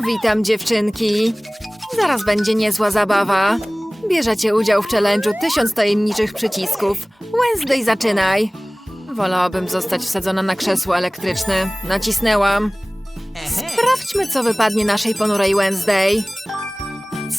Witam dziewczynki. Zaraz będzie niezła zabawa. Bierzecie udział w challenge'u tysiąc tajemniczych przycisków. Wednesday, zaczynaj. Wolałabym zostać wsadzona na krzesło elektryczne. Nacisnęłam. Sprawdźmy, co wypadnie naszej ponurej Wednesday.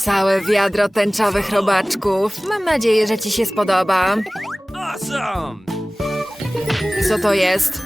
Całe wiadro tęczowych robaczków. Mam nadzieję, że ci się spodoba. Co to jest?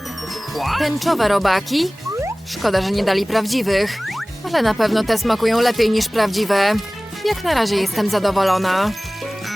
Tęczowe robaki? Szkoda, że nie dali prawdziwych. Ale na pewno te smakują lepiej niż prawdziwe. Jak na razie jestem zadowolona.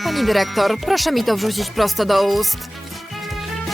Pani dyrektor, proszę mi to wrzucić prosto do ust.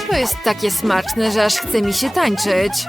To jest takie smaczne, że aż chce mi się tańczyć.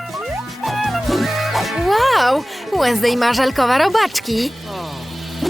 Wow! Wednesday ma żelkowe robaczki.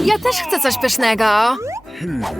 Ja też chcę coś pysznego.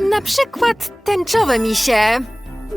Na przykład tęczowe misie.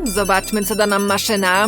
Zobaczmy, co da nam maszyna.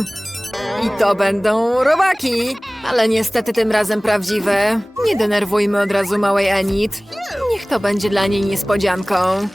I to będą robaki. Ale niestety tym razem prawdziwe. Nie denerwujmy od razu małej Enid. Niech to będzie dla niej niespodzianką.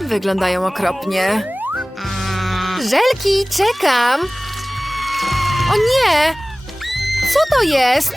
Wyglądają okropnie. Żelki, czekam! O nie! Co to jest?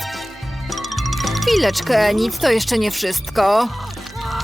Chwileczkę, Enid, to jeszcze nie wszystko.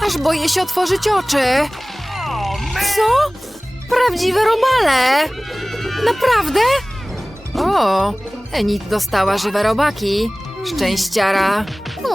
Aż boję się otworzyć oczy. Co? Prawdziwe robale! Naprawdę? O, Enid dostała żywe robaki. Szczęściara.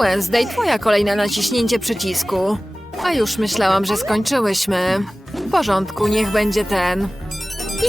Wednesday, twoja kolejna naciśnięcie przycisku. A już myślałam, że skończyłyśmy. W porządku, niech będzie ten.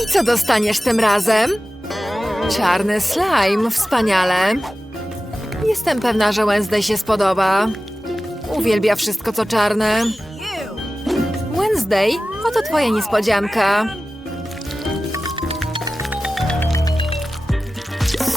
I co dostaniesz tym razem? Czarny slime, wspaniale. Jestem pewna, że Wednesday się spodoba. Uwielbia wszystko, co czarne. Wednesday, oto twoja niespodzianka.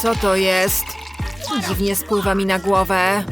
Co to jest? Dziwnie spływa mi na głowę.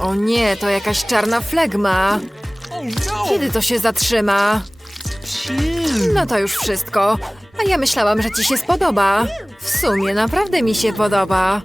O nie, to jakaś czarna flegma. Kiedy to się zatrzyma? No to już wszystko. A ja myślałam, że ci się spodoba. W sumie naprawdę mi się podoba.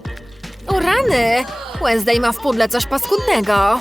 O rany! Wednesday ma w pudle coś paskudnego.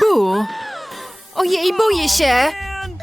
Bu! Ojej, boję się!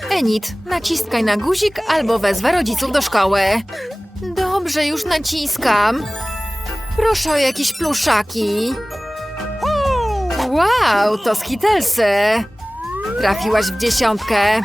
Enid, naciskaj na guzik albo wezwę rodziców do szkoły. Dobrze, już naciskam. Proszę o jakieś pluszaki. Wow, to skitelsy. Trafiłaś w dziesiątkę.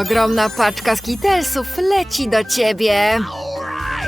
Ogromna paczka skitelsów leci do ciebie.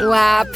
Łap.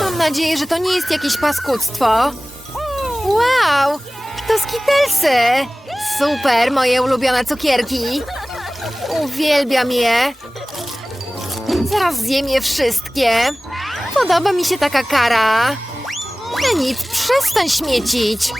Mam nadzieję, że to nie jest jakieś paskudztwo. Wow, to skitelsy. Super, moje ulubione cukierki. Uwielbiam je. Zaraz zjem je wszystkie. Podoba mi się taka kara. Enid, przestań śmiecić.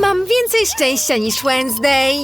Mam więcej szczęścia niż Wednesday.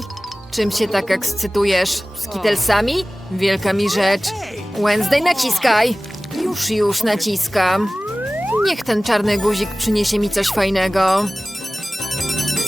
Czym się tak ekscytujesz? Skitelsami? Wielka mi rzecz. Wednesday, naciskaj. Już, już naciskam. Niech ten czarny guzik przyniesie mi coś fajnego.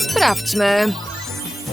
Sprawdźmy.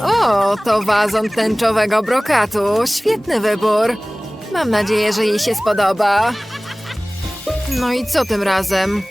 O, to wazon tęczowego brokatu. Świetny wybór. Mam nadzieję, że jej się spodoba. No i co tym razem?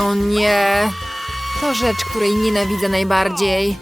O nie. To rzecz, której nienawidzę najbardziej.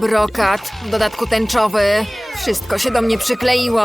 Brokat, w dodatku tęczowy. Wszystko się do mnie przykleiło.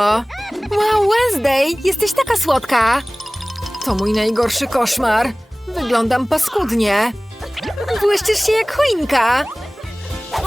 Wow, Wednesday, jesteś taka słodka. To mój najgorszy koszmar. Wyglądam paskudnie. Błyszczysz się jak choinka.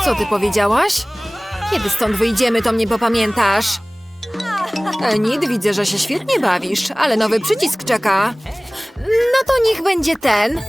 Co ty powiedziałaś? Kiedy stąd wyjdziemy, to mnie popamiętasz. Enid, widzę, że się świetnie bawisz, ale nowy przycisk czeka. No to niech będzie ten.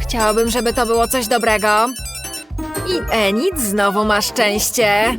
Chciałabym, żeby to było coś dobrego. I Enid znowu ma szczęście.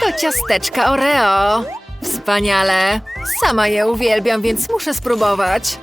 To ciasteczka Oreo. Wspaniale. Sama je uwielbiam, więc muszę spróbować.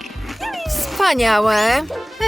Wspaniałe.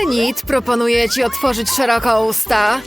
Enid, proponuję ci otworzyć szeroko usta.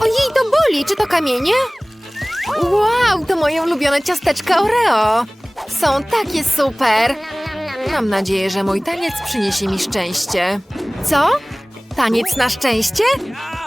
Ojej, to boli! Czy to kamienie? Wow, to moje ulubione ciasteczka Oreo. Są takie super. Mam nadzieję, że mój taniec przyniesie mi szczęście. Co? Taniec na szczęście?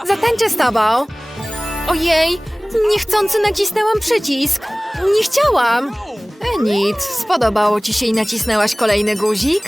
Zatańczę z tobą. Ojej, niechcący nacisnęłam przycisk. Nie chciałam. Enid, spodobało ci się i nacisnęłaś kolejny guzik?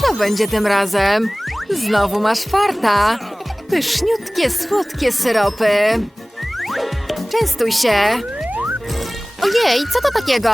Co będzie tym razem? Znowu masz farta. Pyszniutkie, słodkie syropy. Częstuj się. Ojej, co to takiego?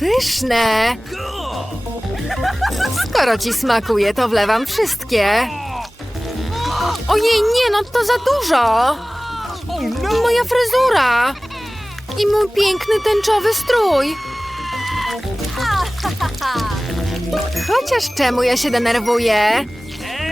Pyszne. Skoro ci smakuje, to wlewam wszystkie. Ojej, nie, no to za dużo. Moja fryzura. I mój piękny tęczowy strój. Chociaż czemu ja się denerwuję?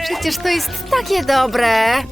Przecież to jest takie dobre.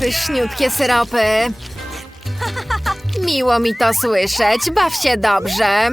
Pyszniutkie syropy. Miło mi to słyszeć. Baw się dobrze.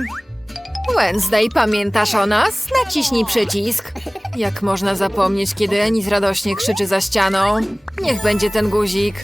Wednesday, pamiętasz o nas? Naciśnij przycisk. Jak można zapomnieć, kiedy Enis radośnie krzyczy za ścianą? Niech będzie ten guzik.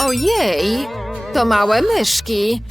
Ojej, to małe myszki.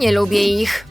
Nie lubię ich.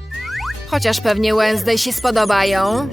Chociaż pewnie Wednesday się spodobają.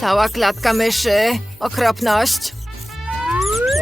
Cała klatka myszy. Okropność.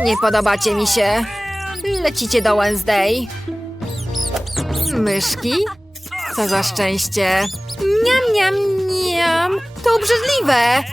Nie podobacie mi się. Lecicie do Wednesday. Myszki? Co za szczęście. Niam, niam, niam. To obrzydliwe.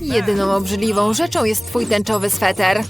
Jedyną obrzydliwą rzeczą jest twój tęczowy sweter.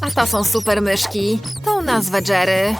A to są super myszki. Tą nazwę Jerry.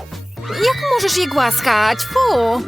Jak możesz je głaskać? Fu!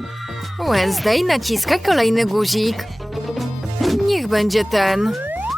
Wednesday naciska kolejny guzik. Niech będzie ten.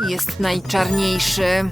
Jest najczarniejszy.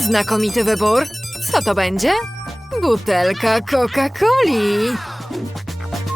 Znakomity wybór. Co to będzie? Butelka Coca-Coli.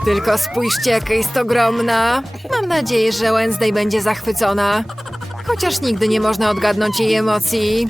Tylko spójrzcie, jaka jest ogromna. Mam nadzieję, że Wednesday będzie zachwycona. Chociaż nigdy nie można odgadnąć jej emocji.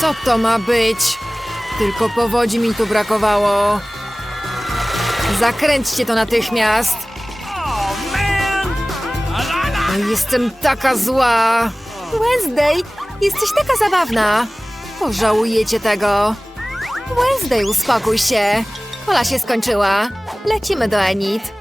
Co to ma być? Tylko powodzi mi tu brakowało. Zakręćcie to natychmiast. Jestem taka zła. Wednesday, jesteś taka zabawna. Pożałujecie tego. Wednesday, uspokój się. Kola się skończyła. Lecimy do Enid.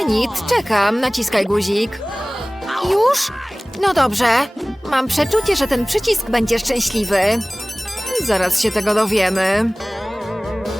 Enid, czekam. Naciskaj guzik. Już? No dobrze. Mam przeczucie, że ten przycisk będzie szczęśliwy. Zaraz się tego dowiemy.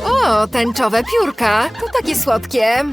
O, tęczowe piórka. To takie słodkie.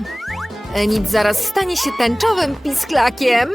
Enid zaraz stanie się tęczowym pisklakiem.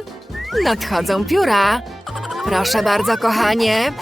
Nadchodzą pióra. Proszę bardzo, kochanie.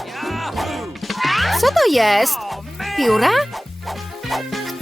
Co to jest? Pióra?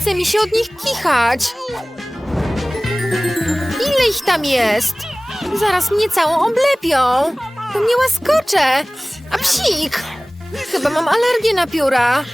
Chce mi się od nich kichać. Ile ich tam jest? Zaraz mnie całą oblepią. To mnie łaskocze. A psik! Chyba mam alergię na pióra.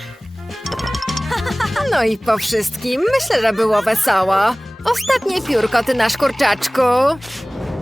No i po wszystkim myślę, że było wesoło. Ostatnie piórko, ty nasz kurczaczku.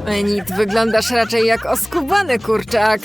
Enid, wyglądasz raczej jak oskubany kurczak.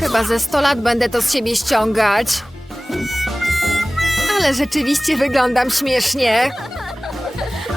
Chyba ze 100 lat będę to z siebie ściągać. Ale rzeczywiście wyglądam śmiesznie.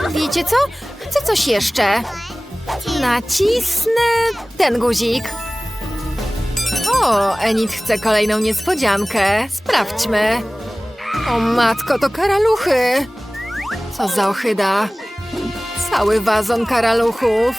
Wiecie co? Chcę coś jeszcze. Nacisnę ten guzik. O, Enid chce kolejną niespodziankę. Sprawdźmy. O matko, to karaluchy. Co za ochyda. Cały wazon karaluchów.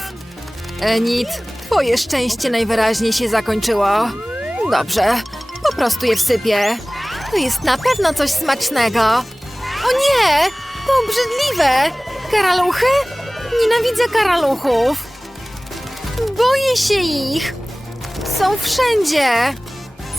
Enid, twoje szczęście najwyraźniej się zakończyło. Dobrze, po prostu je wsypię. To jest na pewno coś smacznego. O nie, to obrzydliwe. Karaluchy? Nienawidzę karaluchów. Boję się ich. Są wszędzie.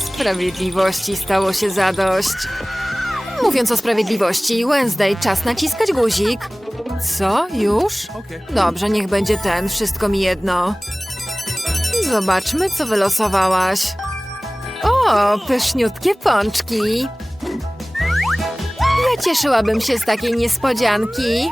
Sprawiedliwości stało się zadość. Mówiąc o sprawiedliwości, Wednesday, czas naciskać guzik. Co? Już? Dobrze, niech będzie ten, wszystko mi jedno. Zobaczmy, co wylosowałaś. O, pyszniutkie pączki. Ja cieszyłabym się z takiej niespodzianki.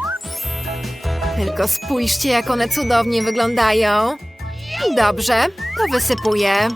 Tylko spójrzcie, jak one cudownie wyglądają. Dobrze, to wysypuję.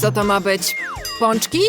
Co to ma być? Pączki?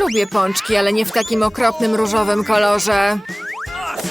Lubię pączki, ale nie w takim okropnym różowym kolorze.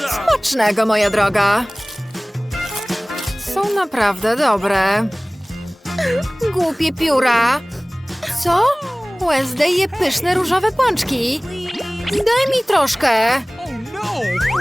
Smacznego, moja droga. Są naprawdę dobre. Głupie pióra. Co? Wednesday je pyszne różowe pączki. Daj mi troszkę.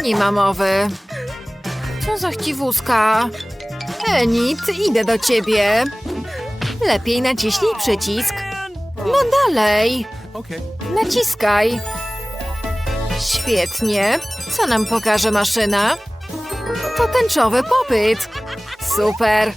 Nie ma mowy. Co za chciwuska. Enid, idę do ciebie. Lepiej naciśnij przycisk. No dalej. Naciskaj. Świetnie. Co nam pokaże maszyna? To tęczowy popyt. Super.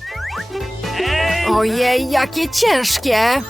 Ojej, jakie ciężkie.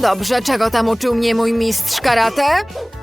Dobrze, czego tam uczył mnie mój mistrz karate?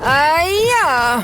A ja!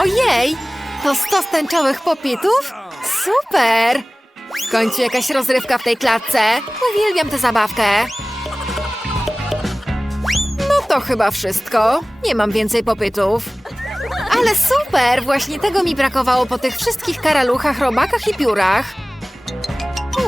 Ojej, to sto tęczowych popitów? Super! W końcu jakaś rozrywka w tej klatce. Uwielbiam tę zabawkę. No to chyba wszystko. Nie mam więcej popytów. Ale super! Właśnie tego mi brakowało po tych wszystkich karaluchach, robakach i piórach.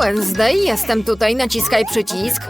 Wednesday, jestem tutaj, naciskaj przycisk.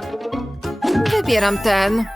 Wybieram ten.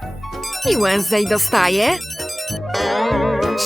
I Wednesday dostaje.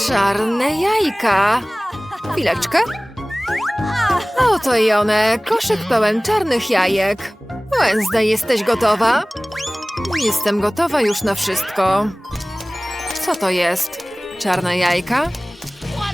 Czarne jajka. Chwileczkę. Oto i one, koszyk pełen czarnych jajek. Wednesday, jesteś gotowa? Jestem gotowa już na wszystko. Co to jest? Czarne jajka?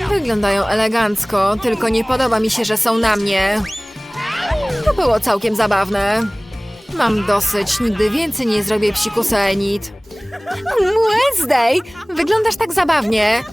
Wyglądają elegancko, tylko nie podoba mi się, że są na mnie. To było całkiem zabawne. Mam dosyć, nigdy więcej nie zrobię psikusa Enid. Wednesday, wyglądasz tak zabawnie.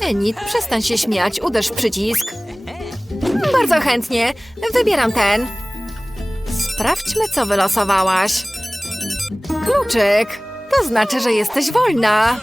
Enid, przestań się śmiać, uderz w przycisk. Bardzo chętnie, wybieram ten. Sprawdźmy, co wylosowałaś. Kluczyk, to znaczy, że jesteś wolna.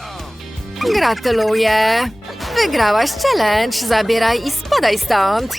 Gratuluję. Wygrałaś challenge, zabieraj i spadaj stąd.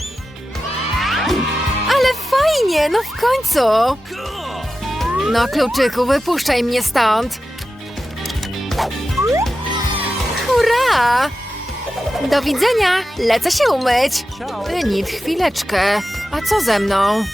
Ale fajnie, no w końcu. No, kluczyku, wypuszczaj mnie stąd. Hurra! Do widzenia! Lecę się umyć! Enid, chwileczkę. A co ze mną?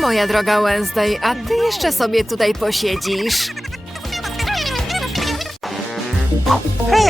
Moja droga Wednesday, a ty jeszcze sobie tutaj posiedzisz.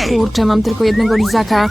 Kurczę, mam tylko jednego lizaka.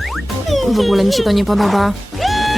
W ogóle mi się to nie podoba.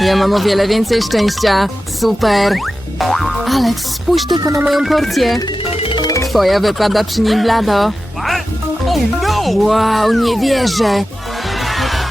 Ja mam o wiele więcej szczęścia. Super! Alex, spójrz tylko na moją porcję. Twoja wypada przy niej blado. Oh no! Wow, nie wierzę!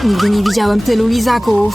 Nigdy nie widziałem tylu lizaków.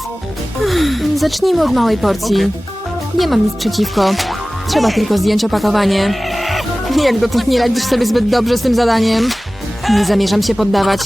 Zacznijmy od małej porcji. Nie mam nic przeciwko. Trzeba tylko zdjąć opakowanie. Jak dotąd nie radzisz sobie zbyt dobrze z tym zadaniem. Nie zamierzam się poddawać.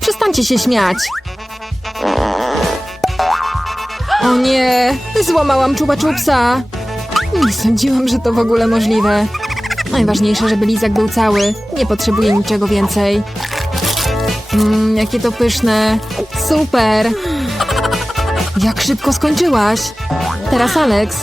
Przestańcie się śmiać. O nie, złamałam czuba czupsa. Nie sądziłam, że to w ogóle możliwe. Najważniejsze, żeby lizak był cały. Nie potrzebuję niczego więcej. Mmm, jakie to pyszne. Super. Jak szybko skończyłaś. Teraz Alex.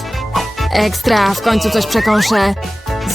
Ekstra, w końcu coś przekąszę.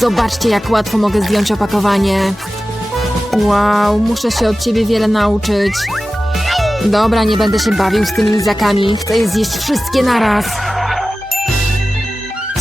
Zobaczcie, jak łatwo mogę zdjąć opakowanie. Wow, muszę się od ciebie wiele nauczyć. Dobra, nie będę się bawił z tymi lizakami. Chcę je zjeść wszystkie naraz.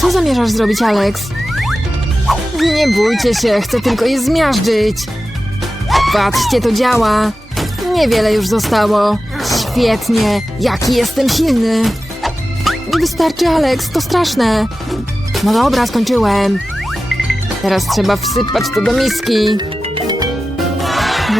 Co zamierzasz zrobić, Alex? Nie bójcie się, chcę tylko je zmiażdżyć. Patrzcie, to działa. Niewiele już zostało. Świetnie, jaki jestem silny. Wystarczy, Alex, to straszne. No dobra, skończyłem. Teraz trzeba wsypać to do miski.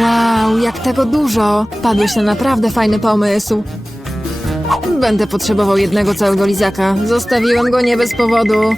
Wow, jak tego dużo. Padłeś na naprawdę fajny pomysł. Będę potrzebował jednego całego lizaka. Zostawiłem go nie bez powodu.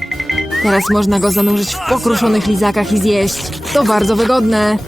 Teraz można go zanurzyć w pokruszonych lizakach i zjeść. To bardzo wygodne.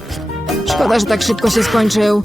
Szkoda, że tak szybko się skończył.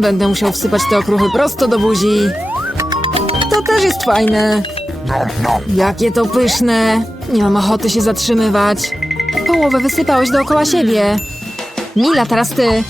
Będę musiał wsypać te okruchy prosto do buzi. To też jest fajne. Jakie to pyszne. Nie mam ochoty się zatrzymywać. Połowę wysypałeś dookoła siebie. Mila, teraz ty.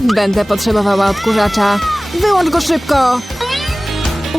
Będę potrzebowała odkurzacza. Wyłącz go szybko!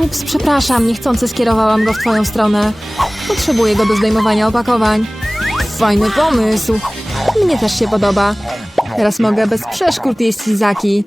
Ups, przepraszam, niechcący skierowałam go w twoją stronę. Potrzebuję go do zdejmowania opakowań. Fajny pomysł. Mnie też się podoba. Teraz mogę bez przeszkód jeść lizaki.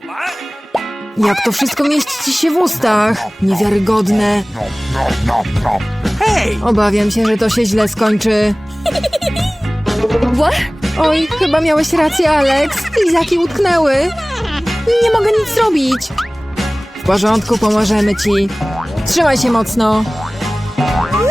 Jak to wszystko mieści się w ustach? Niewiarygodne. Hey! Obawiam się, że to się źle skończy. Oj, chyba miałeś rację, Alex. Lizaki utknęły. Nie mogę nic zrobić. Porządku, pomożemy ci. Trzymaj się mocno.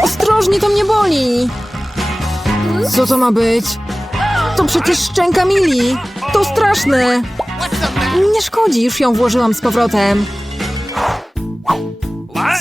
Ostrożnie, to mnie boli. Co to ma być? To przecież szczęka Mili. To straszne. Nie szkodzi, już ją włożyłam z powrotem.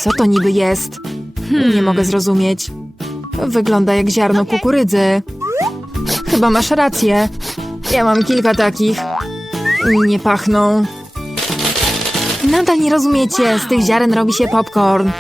Co to niby jest? Nie mogę zrozumieć. Wygląda jak ziarno kukurydzy. Chyba masz rację. Ja mam kilka takich. Nie pachną. Nadal nie rozumiecie, z tych ziaren robi się popcorn.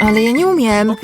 Ale ja nie umiem.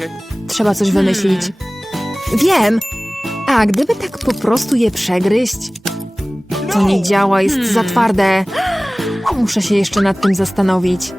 Trzeba coś wymyślić. Wiem! A gdyby tak po prostu je przegryźć? To nie działa, jest za twarde. Muszę się jeszcze nad tym zastanowić.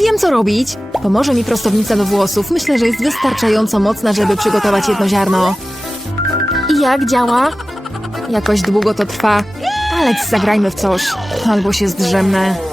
Wiem, co robić. Pomoże mi prostownica do włosów. Myślę, że jest wystarczająco mocna, żeby przygotować jedno ziarno. I jak działa? Jakoś długo to trwa. Alex, zagrajmy w coś. Albo się zdrzemnę.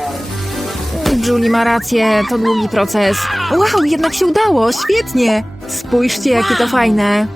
Julie ma rację, to długi proces. Wow, jednak się udało, świetnie! Spójrzcie, jakie to fajne.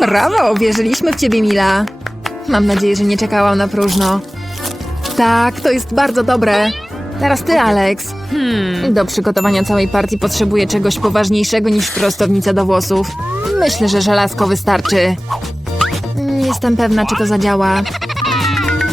Brawo, wierzyliśmy w ciebie, Mila. Mam nadzieję, że nie czekałam na próżno. Tak, to jest bardzo dobre. Teraz ty, Alex. Do przygotowania całej partii potrzebuję czegoś poważniejszego niż prostownica do włosów. Myślę, że żelazko wystarczy. Nie jestem pewna, czy to zadziała.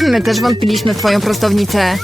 My też wątpiliśmy w twoją prostownicę.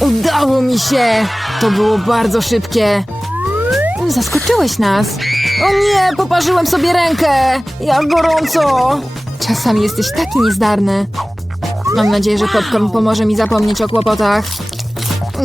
Udało mi się! To było bardzo szybkie. Zaskoczyłeś nas. O nie, poparzyłem sobie rękę! Jak gorąco! Czasami jesteś taki niezdarny. Mam nadzieję, że popcorn pomoże mi zapomnieć o kłopotach.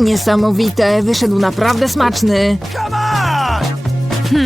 Niesamowite, wyszedł naprawdę smaczny.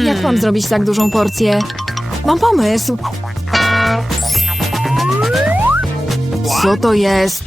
Jak mam zrobić tak dużą porcję? Mam pomysł. Co to jest?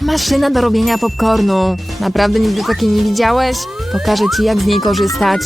Maszyna do robienia popcornu. Naprawdę nigdy takiej nie widziałeś? Pokażę ci, jak z niej korzystać.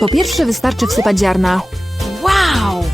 Po pierwsze, wystarczy wsypać ziarna. Wow!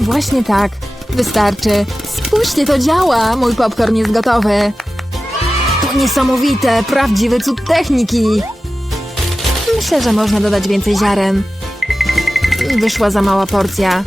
Właśnie tak. Wystarczy. Spójrzcie, to działa! Mój popcorn jest gotowy. To niesamowite, prawdziwy cud techniki. Myślę, że można dodać więcej ziaren. Wyszła za mała porcja.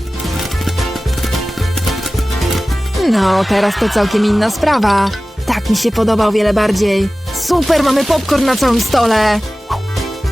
No, teraz to całkiem inna sprawa. Tak mi się podoba o wiele bardziej. Super, mamy popcorn na całym stole.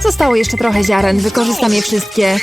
Zostało jeszcze trochę ziaren, wykorzystam je wszystkie.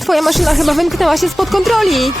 Twoja maszyna chyba wymknęła się spod kontroli.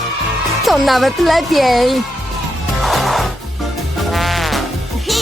To nawet lepiej.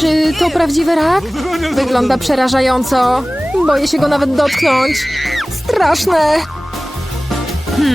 Czy to prawdziwy rak? Wygląda przerażająco. Boję się go nawet dotknąć. Straszne.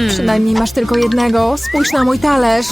Przynajmniej masz tylko jednego. Spójrz na mój talerz.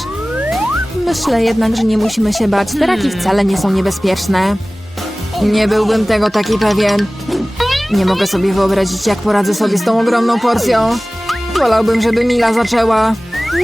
Myślę jednak, że nie musimy się bać. Te raki wcale nie są niebezpieczne. Nie byłbym tego taki pewien. Nie mogę sobie wyobrazić, jak poradzę sobie z tą ogromną porcją. Wolałbym, żeby Mila zaczęła.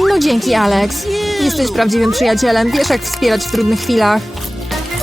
No dzięki, Alex. Jesteś prawdziwym przyjacielem. Wiesz, jak wspierać w trudnych chwilach.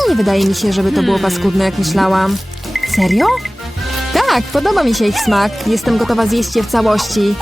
Nie wydaje mi się, żeby to było paskudne, jak myślałam. Serio? Tak, podoba mi się ich smak. Jestem gotowa zjeść je w całości.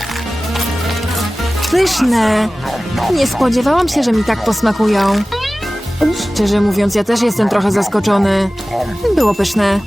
Pyszne. Nie spodziewałam się, że mi tak posmakują. Szczerze mówiąc, ja też jestem trochę zaskoczony. Było pyszne.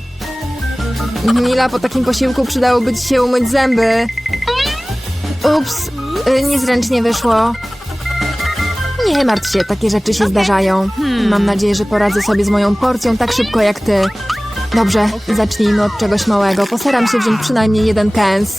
Mila, po takim posiłku przydałoby ci się umyć zęby. Ups, y, niezręcznie wyszło. Nie martw się, takie rzeczy się zdarzają. Mam nadzieję, że poradzę sobie z moją porcją tak szybko jak ty. Dobrze, zacznijmy od czegoś małego. Postaram się wziąć przynajmniej jeden kęs.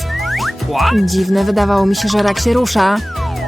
Dziwne, wydawało mi się, że rak się rusza.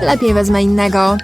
Lepiej wezmę innego.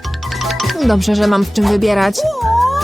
Dobrze, że mam w czym wybierać.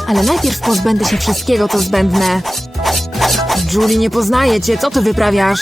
Ale najpierw pozbędę się wszystkiego, co zbędne. Julie, nie poznaję cię, co ty wyprawiasz?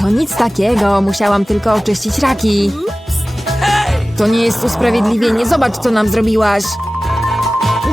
To nic takiego, musiałam tylko oczyścić raki. To nie jest usprawiedliwienie, zobacz, co nam zrobiłaś.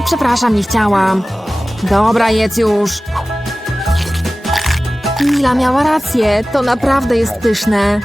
Przepraszam, nie chciałam. Dobra, jedz już. Mila miała rację, to naprawdę jest pyszne.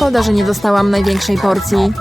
Szkoda, że nie dostałam największej porcji.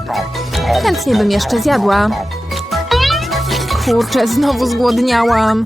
Chętnie bym jeszcze zjadła. Kurczę, znowu zgłodniałam.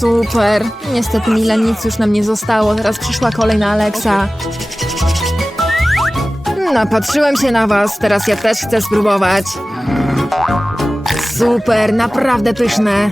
Super. Niestety Mila nic już nam nie zostało. Teraz przyszła kolej na Alexa. Napatrzyłem się na was. Teraz ja też chcę spróbować. Super, naprawdę pyszne.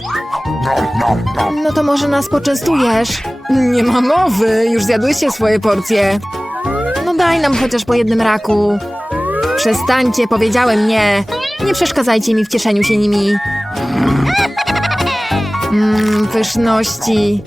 No to może nas poczęstujesz? Nie ma mowy. Już zjadłyście swoje porcje. Daj nam chociaż po jednym raku. Przestańcie, powiedziałem nie. Nie przeszkadzajcie mi w cieszeniu się nimi. Mmm, pyszności.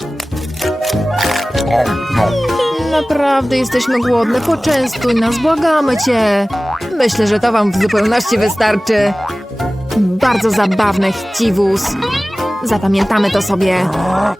Naprawdę jesteśmy głodne, poczęstuj nas, błagamy cię. Myślę, że to wam w zupełności wystarczy. Bardzo zabawne, chciwus. Zapamiętamy to sobie.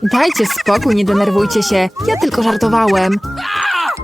Dajcie spokój, nie denerwujcie się. Ja tylko żartowałem.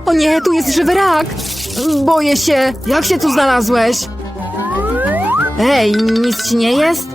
O nie, tu jest żywy rak! Boję się. Jak się tu znalazłeś? Ej, nic ci nie jest?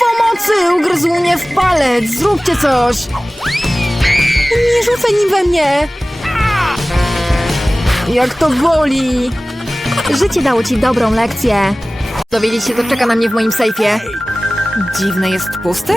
Pomocy! Ugryzł mnie w palec! Zróbcie coś! Nie rzucaj nim we mnie! Jak to boli! Życie dało ci dobrą lekcję. Dowiedzieć się, co czeka na mnie w moim sejfie. Dziwne jest pusty?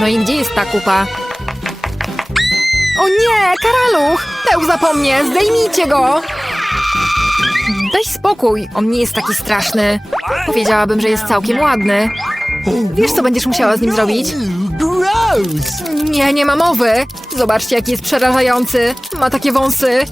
No i gdzie jest ta kupa? O nie, karaluch! Pełza po mnie, zdejmijcie go! Daj spokój, on nie jest taki straszny. Powiedziałabym, że jest całkiem ładny. Wiesz, co będziesz musiała z nim zrobić? Nie, nie ma mowy. Zobaczcie, jaki jest przerażający. Ma takie wąsy.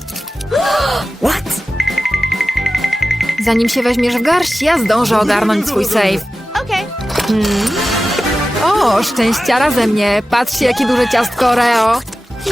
What? Zanim się weźmiesz w garść, ja zdążę ogarnąć swój save. Okay. O, szczęściara ze mnie. Patrzcie, jakie duże ciastko Oreo.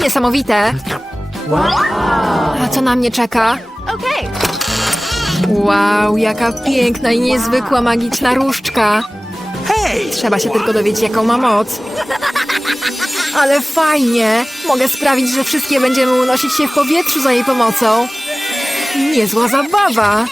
Niesamowite. A co na mnie czeka? Wow, jaka piękna i niezwykła magiczna różdżka. Hey! Trzeba się tylko dowiedzieć, jaką ma moc. Ale fajnie! Mogę sprawić, że wszystkie będziemy unosić się w powietrzu za jej pomocą. Niezła zabawa!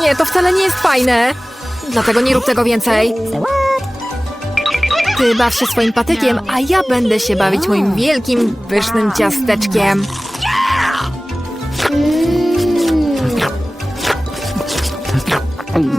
Nie, to wcale nie jest fajne. Dlatego nie rób tego więcej. Ty baw się swoim patykiem, a ja będę się bawić moim wielkim, pysznym ciasteczkiem.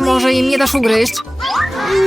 Może im nie dasz ugryźć?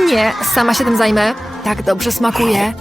Nie, sama się tym zajmę. Tak dobrze smakuje.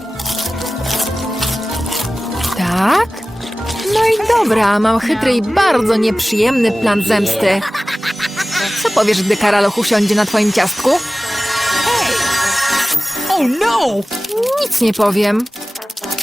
Tak? No i dobra, mam chytry i bardzo nieprzyjemny plan zemsty. Co powiesz, gdy Karaloch usiądzie na twoim ciastku? Oh no! Nie powiem.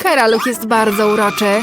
Karaluch jest bardzo uroczy.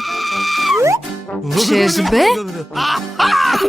Czyżby?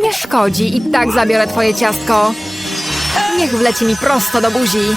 Nie szkodzi, i tak zabiorę twoje ciastko. Niech wleci mi prosto do buzi.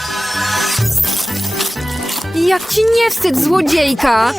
Jak ci nie wstyd, złodziejka!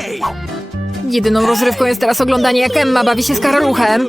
Jedyną rozrywką jest teraz oglądanie, jak Emma bawi się z karaluchem.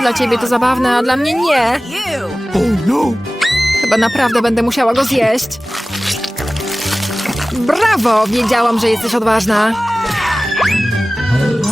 Dla ciebie to zabawne, a dla mnie nie. Oh no! Chyba naprawdę będę musiała go zjeść. Brawo! Wiedziałam, że jesteś odważna.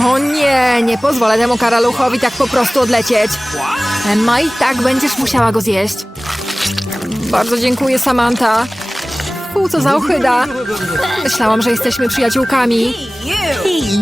O nie, nie pozwolę temu karaluchowi tak po prostu odlecieć. Emma, i tak będziesz musiała go zjeść. Bardzo dziękuję, Samantha. Fu, co za ochyda. Myślałam, że jesteśmy przyjaciółkami.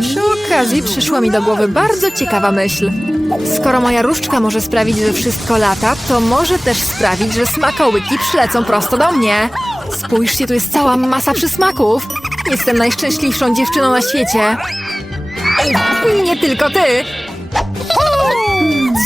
Przy okazji przyszła mi do głowy bardzo ciekawa myśl. Skoro moja różdżka może sprawić, że wszystko lata, to może też sprawić, że smakołyki przylecą prosto do mnie. Spójrzcie, tu jest cała masa przysmaków. Jestem najszczęśliwszą dziewczyną na świecie. Nie tylko ty.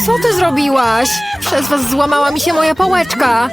Co ty zrobiłaś? Przez was złamała mi się moja pałeczka.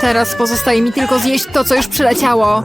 Teraz pozostaje mi tylko zjeść to, co już przyleciało.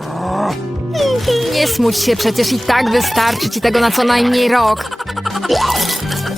Nie smuć się, przecież i tak wystarczy ci tego na co najmniej rok.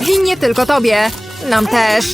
I nie tylko tobie, nam też.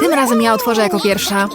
Tym razem ja otworzę jako pierwsza.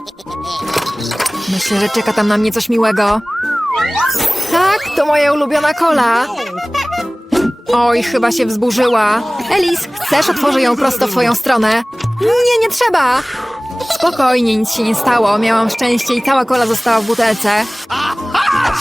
Myślę, że czeka tam na mnie coś miłego. Tak, to moja ulubiona kola. Oj, chyba się wzburzyła. Elis, chcesz? Otworzę ją prosto w twoją stronę. Nie, nie trzeba. Spokojnie, nic się nie stało. Miałam szczęście i cała kola została w butelce.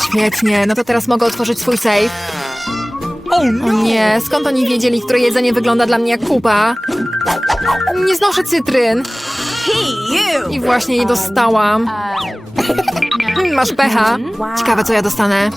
Świetnie, no to teraz mogę otworzyć swój safe. Oh O no! nie, skąd oni wiedzieli, które jedzenie wygląda dla mnie jak kupa? Nie znoszę cytryn. I właśnie jej dostałam. Hmm, Masz pecha. Ciekawe, co ja dostanę.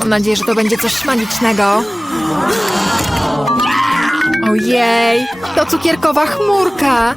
Mam nadzieję, że to będzie coś magicznego. Ojej, to cukierkowa chmurka.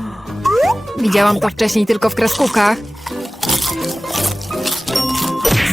Widziałam to wcześniej tylko w kreskówkach.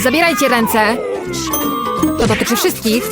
Zabierajcie ręce. To dotyczy wszystkich.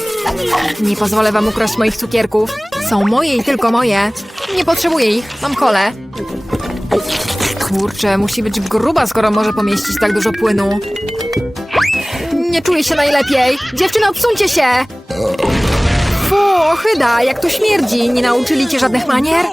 Nie pozwolę wam ukraść moich cukierków. Są moje i tylko moje. Nie potrzebuję ich. Mam kole. Kurczę, musi być gruba, skoro może pomieścić tak dużo płynu. Nie czuję się najlepiej. Dziewczyny, odsuńcie się! Fu, ochyda, jak to śmierdzi. Nie nauczyli cię żadnych manier?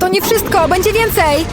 To nie wszystko, będzie więcej!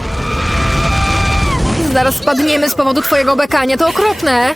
Zaraz spadniemy z powodu twojego bekania, to okropne!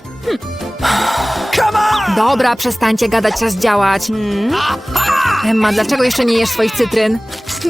Dobra, przestańcie gadać, czas działać. Emma, dlaczego jeszcze nie jesz swoich cytryn?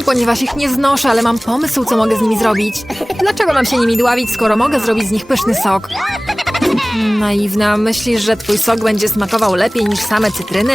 Ponieważ ich nie znoszę, ale mam pomysł, co mogę z nimi zrobić. Dlaczego mam się nimi dławić, skoro mogę zrobić z nich pyszny sok? Naiwna, myślisz, że twój sok będzie smakował lepiej niż same cytryny?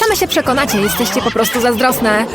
Same się przekonacie, jesteście po prostu zazdrosne.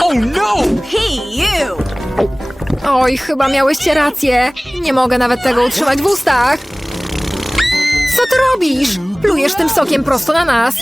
Oh no! Oj, chyba miałyście rację. Nie mogę nawet tego utrzymać w ustach. Co ty robisz? Plujesz tym sokiem prosto na nas.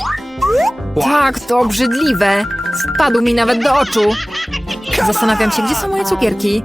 Tak, to obrzydliwe. Spadł mi nawet do oczu. Zastanawiam się, gdzie są moje cukierki.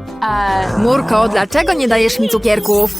Murko, dlaczego nie dajesz mi cukierków?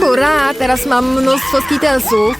Hurra, teraz mam mnóstwo skitelsów.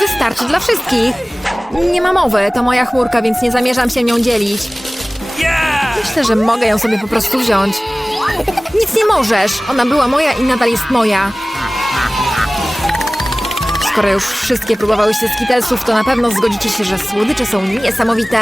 Wystarczy dla wszystkich. Nie ma mowy, to moja chmurka, więc nie zamierzam się nią dzielić. Myślę, że mogę ją sobie po prostu wziąć. Nic nie możesz. Ona była moja i nadal jest moja. Skoro już wszystkie próbowałyście skitelsów, to na pewno zgodzicie się, że słodycze są niesamowite.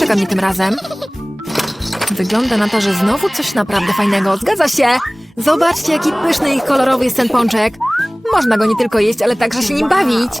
Czeka mnie tym razem? Wygląda na to, że znowu coś naprawdę fajnego. Zgadza się! Zobaczcie, jaki pyszny i kolorowy jest ten pączek. Można go nie tylko jeść, ale także się nim bawić.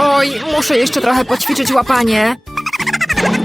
Oj, muszę jeszcze trochę poćwiczyć łapanie.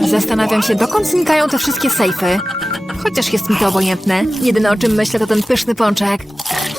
Zastanawiam się, dokąd znikają te wszystkie sejfy. Chociaż jest mi to obojętne. Jedyne o czym myślę to ten pyszny pączek.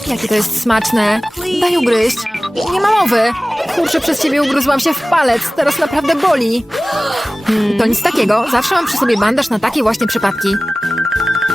Jakie to jest smaczne. Daj ugryźć. Nie ma mowy. Kurczę, przez ciebie ugryzłam się w palec. Teraz naprawdę boli. Hmm, to nic takiego. Zawsze mam przy sobie bandaż na takie właśnie przypadki.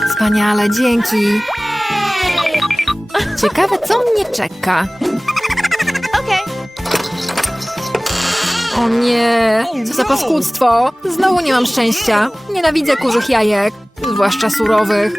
Wspaniale, dzięki. Ciekawe, co mnie czeka. O nie, co za paskudztwo. Znowu nie mam szczęścia. Nienawidzę kurzych jajek, zwłaszcza surowych.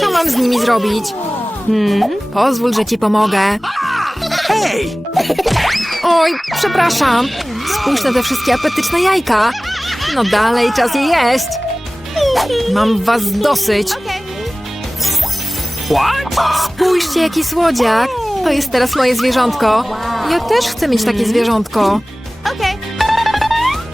Co mam z nimi zrobić? Hmm, pozwól, że ci pomogę. Hey! Oj, przepraszam. Spójrz na te wszystkie apetyczne jajka. No dalej, czas je jeść. Mam was dosyć. What? Spójrzcie, jaki słodziak. To jest teraz moje zwierzątko. Ja też chcę mieć takie zwierzątko.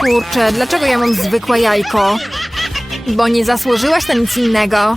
Kurczę, dlaczego ja mam zwykłe jajko? Bo nie zasłużyłaś na nic innego.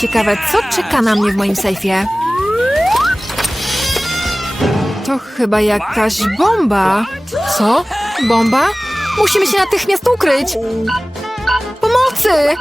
Ciekawe, co czeka na mnie w moim sejfie? To chyba jakaś bomba. Co? Bomba? Musimy się natychmiast ukryć. Pomocy!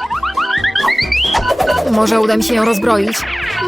Może uda mi się ją rozbroić.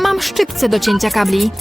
Mam szczypce do cięcia kabli.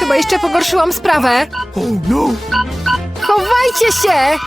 Chyba jeszcze pogorszyłam sprawę. Chowajcie się!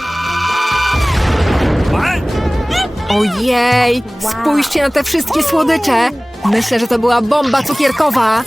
Ojej, spójrzcie na te wszystkie słodycze. Myślę, że to była bomba cukierkowa.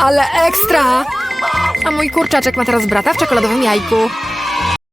Ale ekstra! A mój kurczaczek ma teraz brata w czekoladowym jajku.